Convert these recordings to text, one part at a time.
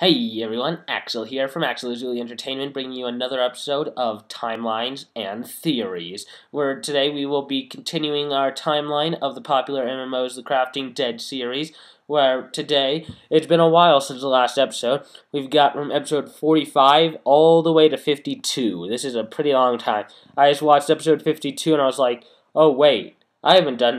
Hey everyone, Axel here from Axelazuli Entertainment, bringing you another episode of Timelines and Theories, where today we will be continuing our timeline of the PopularMMOs The Crafting Dead series, where today, it's been a while since the last episode, we've got from episode 45 all the way to 52. This is a pretty long time. I just watched episode 52 and I was like, oh wait, I haven't done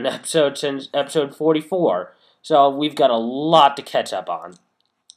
an episode since episode 44, so we've got a lot to catch up on.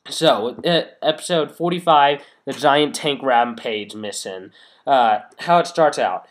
So, uh, episode 45, the giant tank rampage mission. Uh, how it starts out.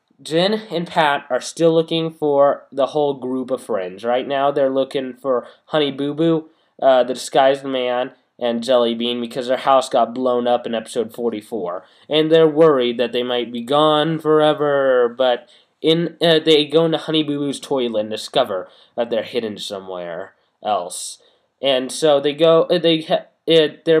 Jen and Pat are still looking for the whole group of friends. Right now, they're looking for Honey Boo Boo, uh, the disguised man, and Jelly Bean because their house got blown up in episode 44. And they're worried that they might be gone forever, but in uh, they go into Honey Boo Boo's toilet and discover that they're hidden somewhere else. And so they go, uh, they ha- it, they're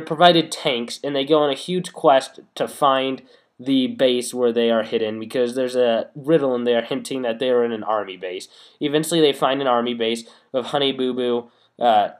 provided tanks, and they go on a huge quest to find the base where they are hidden because there's a riddle in there hinting that they are in an army base. Eventually, they find an army base with Honey Boo Boo, uh,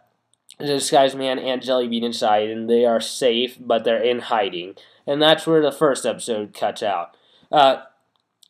the Disguised Man, and Jellybean inside, and they are safe, but they're in hiding. And that's where the first episode cuts out. Uh,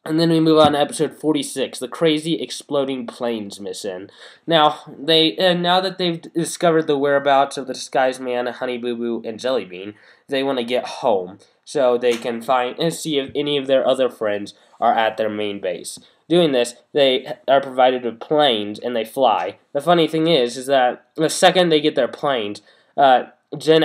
and then we move on to episode 46, the crazy exploding planes mission. Now, they uh, now that they've discovered the whereabouts of the disguised man, Honey Boo Boo, and Jellybean, they want to get home so they can find and see if any of their other friends are at their main base. Doing this, they are provided with planes and they fly. The funny thing is, is that the second they get their planes, uh, Jen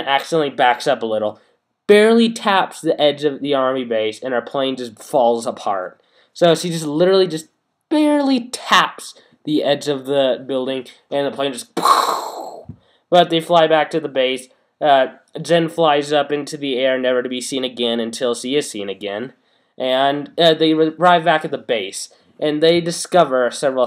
accidentally backs up a little, barely taps the edge of the army base, and her plane just falls apart. So she just literally just barely taps the edge of the building, and the plane just. But they fly back to the base. Uh, Jen flies up into the air, never to be seen again until she is seen again. And uh, they arrive back at the base, and they discover several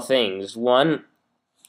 things. One,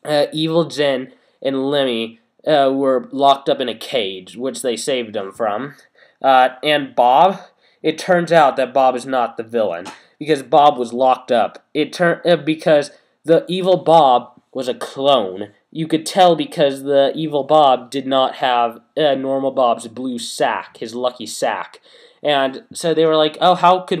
uh, evil Jen and Lemmy uh, were locked up in a cage, which they saved them from. Uh, and Bob, it turns out that Bob is not the villain because Bob was locked up. It turned uh, because the evil Bob was a clone. You could tell because the evil Bob did not have uh, normal Bob's blue sack, his lucky sack. And so they were like, oh, how could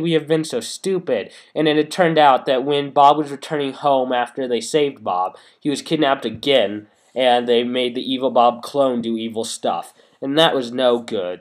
we have been so stupid? And it turned out that when Bob was returning home after they saved Bob, he was kidnapped again, and they made the evil Bob clone do evil stuff. And that was no good.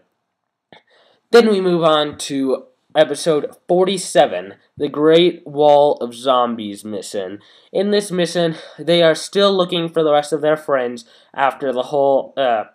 Then we move on to episode 47, the Great Wall of Zombies mission. In this mission, they are still looking for the rest of their friends after the whole uh,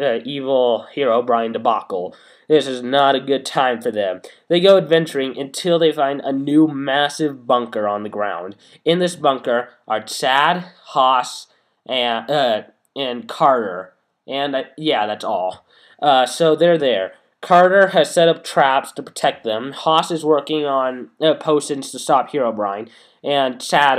uh, evil Herobrine debacle. This is not a good time for them. They go adventuring until they find a new massive bunker on the ground. In this bunker are Chad, Haas, and, uh, and Carter. And uh, yeah, that's all. Uh, so they're there. Carter has set up traps to protect them. Haas is working on uh, potions to stop Herobrine. And Chad,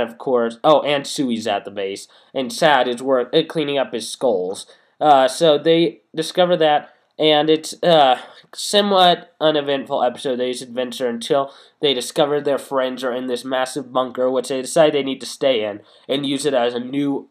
of course. Oh, and Suey's at the base. And Chad is work, uh, cleaning up his skulls. Uh, so they discover that, and it's a uh, somewhat uneventful episode. They just adventure until they discover their friends are in this massive bunker, which they decide they need to stay in and use it as a new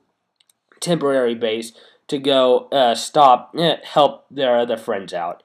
temporary base to go uh, stop, eh, help their other friends out.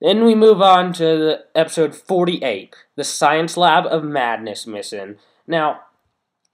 Then we move on to the episode 48, the Science Lab of Madness mission. Now,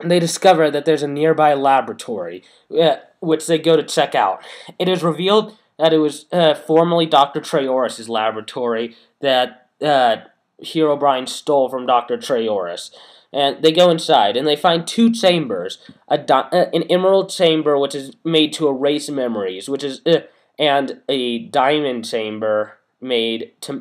they discover that there's a nearby laboratory, uh, which they go to check out. It is revealed that it was uh, formerly Dr. Trayaurus' laboratory that uh, Herobrine stole from Dr. Trayaurus. And they go inside, and they find two chambers. Uh, an emerald chamber, which is made to erase memories, which is... Uh, and a diamond chamber made to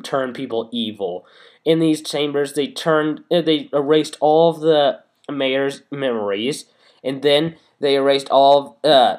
turn people evil. In these chambers, they turned, uh, they erased all of the mayor's memories, and then they erased all of uh,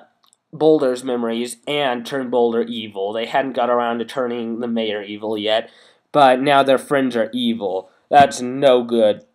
Boulder's memories and turned Boulder evil. They hadn't got around to turning the mayor evil yet, but now their friends are evil. That's no good.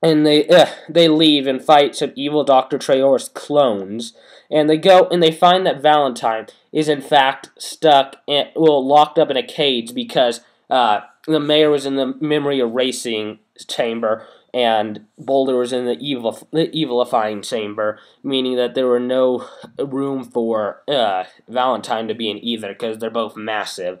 And they uh, they leave and fight some evil Doctor Trayaurus clones, and they go and they find that Valentine is in fact stuck, well, locked up in a cage because uh, the mayor was in the memory erasing chamber, and Boulder was in the evil the evilifying chamber, meaning that there were no room for uh, Valentine to be in either because they're both massive.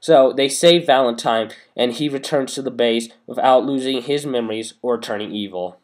So they save Valentine, and he returns to the base without losing his memories or turning evil.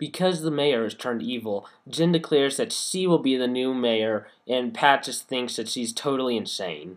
Because the mayor has turned evil, Jen declares that she will be the new mayor, and Pat just thinks that she's totally insane.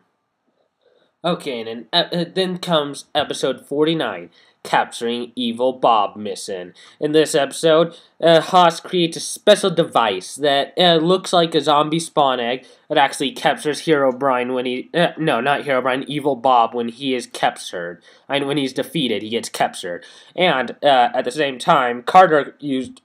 Okay, and then, uh, then comes episode 49 capturing evil Bob Mission. In this episode, uh, Hoss creates a special device that uh, looks like a zombie spawn egg that actually captures Herobrine when he uh, no, not Herobrine, evil Bob when he is captured. And when he's defeated, he gets captured. And uh, at the same time, Carter used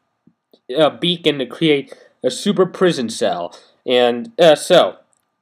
a beacon to create a super prison cell. And uh, so,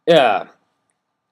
uh,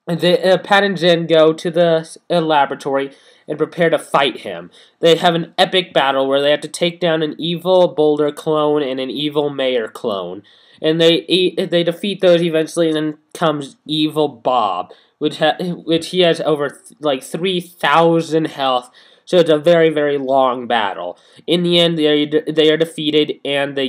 the, uh, Pat and Jen go to the uh, laboratory and prepare to fight him. They have an epic battle where they have to take down an evil Boulder clone and an evil Mayor clone. And they they defeat those eventually, and then comes Evil Bob, which which he has over th- like three thousand health. So it's a very very long battle. In the end, they are, they are defeated, and they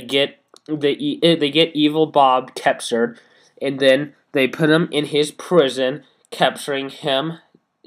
get the they get Evil Bob captured, and then they put him in his prison, capturing him.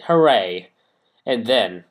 Hooray! And then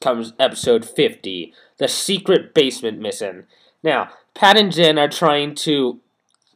comes episode 50 The Secret Basement Mission. Now, Pat and Jen are trying to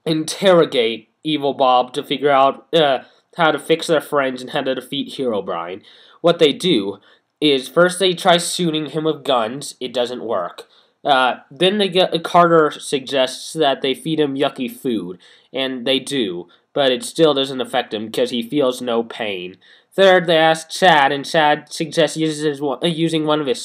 interrogate Evil Bob to figure out uh, how to fix their friends and how to defeat Herobrine. What they do is first they try shooting him with guns, it doesn't work. Uh, then they get Carter suggests that they feed him yucky food, and they do, but it still doesn't affect him because he feels no pain. Third, they ask Chad, and Chad suggests uses uh, using one of his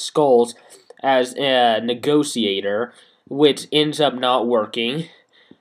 skulls as a negotiator, which ends up not working.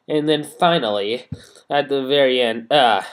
And then finally, at the very end, uh,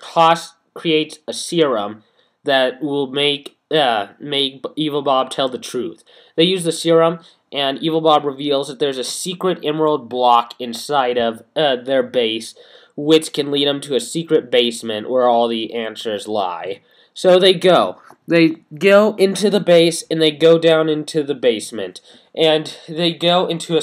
Hoss creates a serum that will make uh, make Evil Bob tell the truth. They use the serum, and Evil Bob reveals that there's a secret emerald block inside of uh, their base, which can lead them to a secret basement where all the answers lie. So they go. They go into the base and they go down into the basement. And they go into a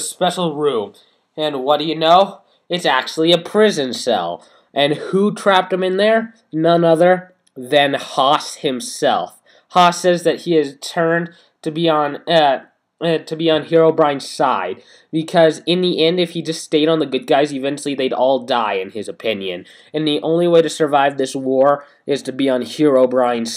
special room. And what do you know? It's actually a prison cell. And who trapped him in there? None other than Haas himself. Haas says that he has turned to be on uh, uh, to be on Herobrine's side because in the end, if he just stayed on the good guys, eventually they'd all die, in his opinion. And the only way to survive this war is to be on Herobrine's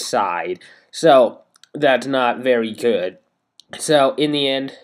side. So that's not very good. So in the end,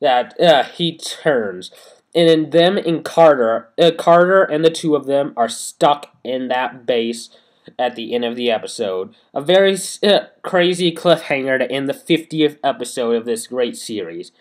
that uh, he turns, and then them and Carter, uh, Carter and the two of them are stuck in that base at the end of the episode. A very uh, crazy cliffhanger to end the 50th episode of this great series.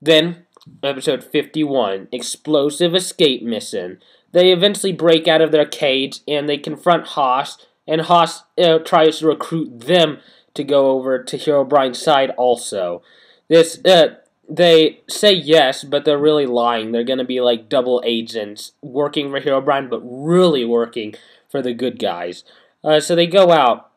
Then, episode 51 Explosive Escape Mission. They eventually break out of their cage and they confront Hoss, and Hoss uh, tries to recruit them to go over to Herobrine's side also. This, uh, they say yes, but they're really lying. They're going to be like double agents working for Herobrine, but really working for the good guys. Uh, so they go out,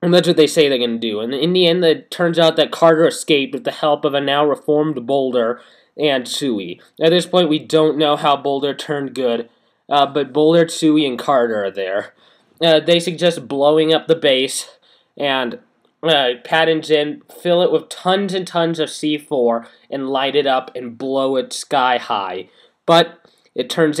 and that's what they say they're going to do. And in the end, it turns out that Carter escaped with the help of a now reformed Boulder and Suey. At this point, we don't know how Boulder turned good, uh, but Boulder, Suey, and Carter are there. Uh, they suggest blowing up the base, and uh, Pat and Jen fill it with tons and tons of C4 and light it up and blow it sky high. But it turns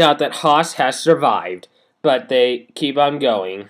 out that Haas has survived but they keep on going.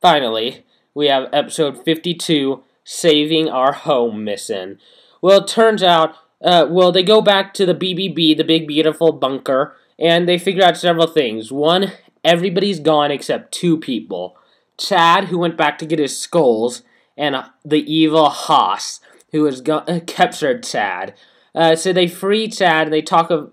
Finally, we have episode 52 Saving Our Home Mission. Well, it turns out, uh, well, they go back to the BBB, the Big Beautiful Bunker, and they figure out several things. One, everybody's gone except two people Chad, who went back to get his skulls, and uh, the evil Haas, who has go- captured Chad. Uh, so they free Chad, and they talk of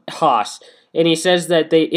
Haas, and he says that they.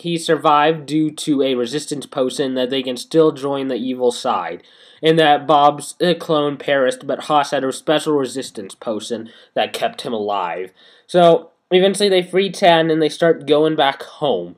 He survived due to a resistance potion that they can still join the evil side. And that Bob's uh, clone perished, but Haas had a special resistance potion that kept him alive. So eventually they free Chad and they start going back home.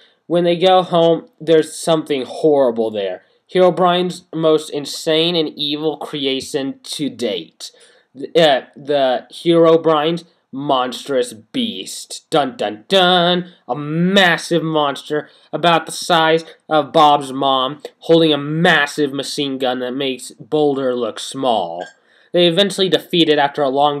When they go home, there's something horrible there. Herobrine's most insane and evil creation to date. Uh, the Herobrines monstrous beast. Dun dun dun! A massive monster about the size of Bob's mom, holding a massive machine gun that makes Boulder look small. They eventually defeat it after a long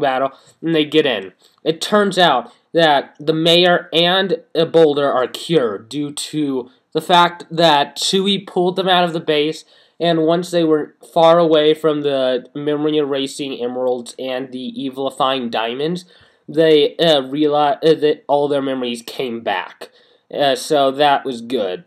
battle, and they get in. It turns out that the mayor and Boulder are cured due to the fact that Chewie pulled them out of the base, and once they were far away from the memory erasing emeralds and the evilifying diamonds, they uh, realized uh, that all their memories came back. Uh, so that was good.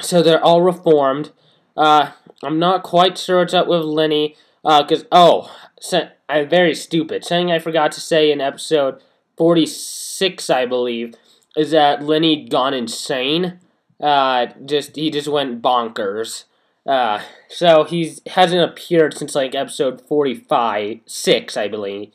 So they're all reformed. Uh, I'm not quite sure what's up with Lenny, because, uh, oh, so, I'm very stupid. Something I forgot to say in episode 46, I believe, is that Lenny gone insane. Uh, just he just went bonkers. Uh, so he hasn't appeared since like episode 45, 6, I believe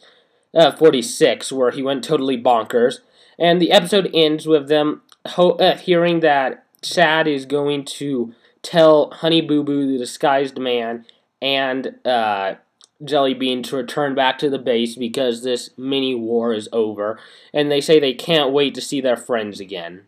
uh, 46, where he went totally bonkers. And the episode ends with them uh, hearing that Chad is going to tell Honey Boo Boo, the disguised man, and uh, Jelly Bean to return back to the base because this mini war is over. And they say they can't wait to see their friends again.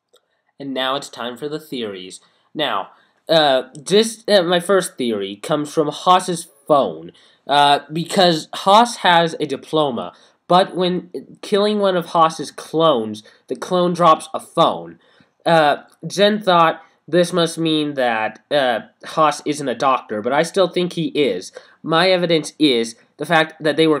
And now it's time for the theories. Now, uh, this uh, my first theory comes from Haas's phone. Uh, because Haas has a diploma, but when killing one of Haas's clones, the clone drops a phone. Uh, Jen thought this must mean that uh, Haas isn't a doctor, but I still think he is. My evidence is the fact that they were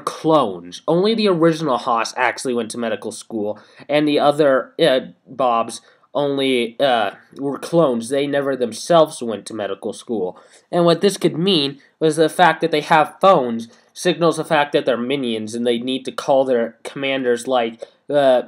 clones. Only the original Haas actually went to medical school, and the other uh, Bobs only uh, were clones. They never themselves went to medical school. And what this could mean was the fact that they have phones signals the fact that they're minions and they need to call their commanders like uh,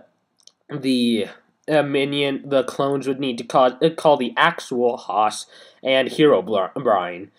the uh, minion, the clones would need to call, uh, call the actual Haas and Hero Brian.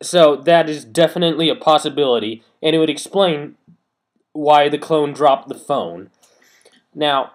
So that is definitely a possibility, and it would explain why the clone dropped the phone. Now,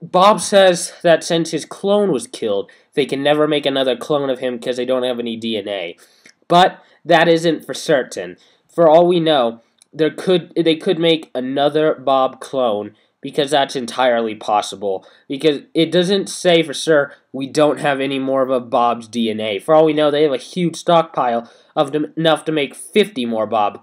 Bob says that since his clone was killed, they can never make another clone of him because they don't have any DNA. But that isn't for certain. For all we know, there could they could make another Bob clone because that's entirely possible. Because it doesn't say for sure we don't have any more of a Bob's DNA. For all we know, they have a huge stockpile of enough to make 50 more Bob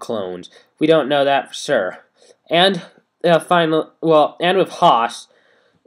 clones. We don't know that for sure. And uh, final, well, and with Haas,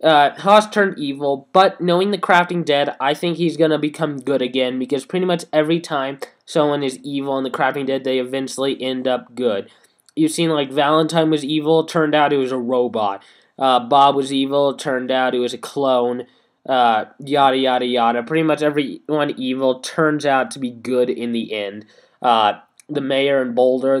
uh, Haas turned evil, but knowing the crafting dead, I think he's gonna become good again because pretty much every time someone is evil in the crafting dead, they eventually end up good. You've seen like Valentine was evil, turned out it was a robot. Uh, Bob was evil, turned out it was a clone. Uh, yada yada yada. Pretty much everyone evil turns out to be good in the end. Uh, the mayor and Boulder,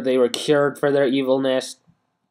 they were cured for their evilness,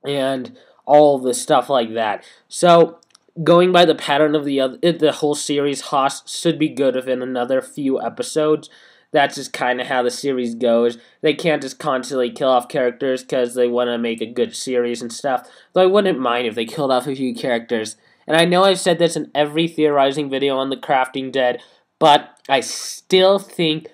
and all the stuff like that. So going by the pattern of the other, eh, the whole series, Haas should be good within another few episodes. That's just kind of how the series goes. They can't just constantly kill off characters because they want to make a good series and stuff. Though I wouldn't mind if they killed off a few characters. And I know I've said this in every theorizing video on the Crafting Dead, but I still think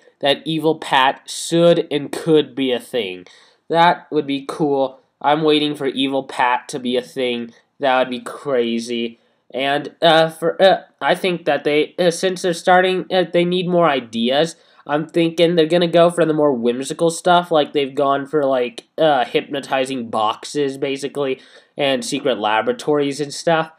that Evil Pat should and could be a thing. That would be cool. I'm waiting for Evil Pat to be a thing. That would be crazy. And uh, for uh, I think that they uh, since they're starting, uh, they need more ideas. I'm thinking they're gonna go for the more whimsical stuff, like they've gone for like uh, hypnotizing boxes, basically, and secret laboratories and stuff.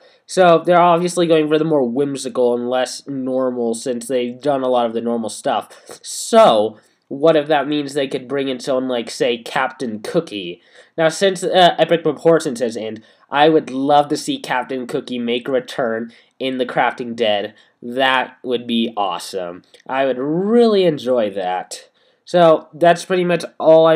So they're obviously going for the more whimsical and less normal, since they've done a lot of the normal stuff. So what if that means they could bring in someone like, say, Captain Cookie? Now, since uh, Epic Proportions has ended, I would love to see Captain Cookie make a return in The Crafting Dead. That would be awesome. I would really enjoy that. So, that's pretty much all I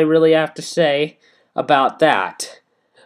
really have to say about that.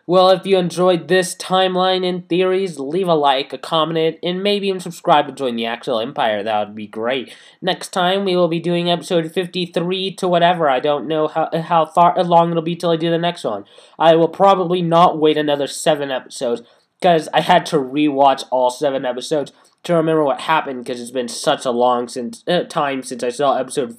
Well, if you enjoyed this timeline and theories, leave a like, a comment, and maybe even subscribe to join the Axel Empire. That would be great. Next time, we will be doing episode 53 to whatever. I don't know how, how far long it'll be till I do the next one. I will probably not wait another seven episodes. Because I had to rewatch all seven episodes to remember what happened because it's been such a long since uh, time since I saw episode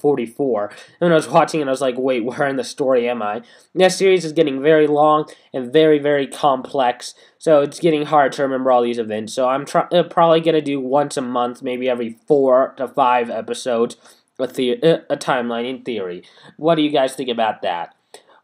44. And when I was watching it, I was like, wait, where in the story am I? This series is getting very long and very, very complex, so it's getting hard to remember all these events. So I'm try- uh, probably going to do once a month, maybe every four to five episodes, a, the- uh, a timeline in theory. What do you guys think about that?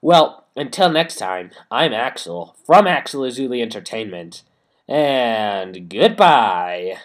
Well, until next time, I'm Axel from Axelazuli Entertainment, and goodbye.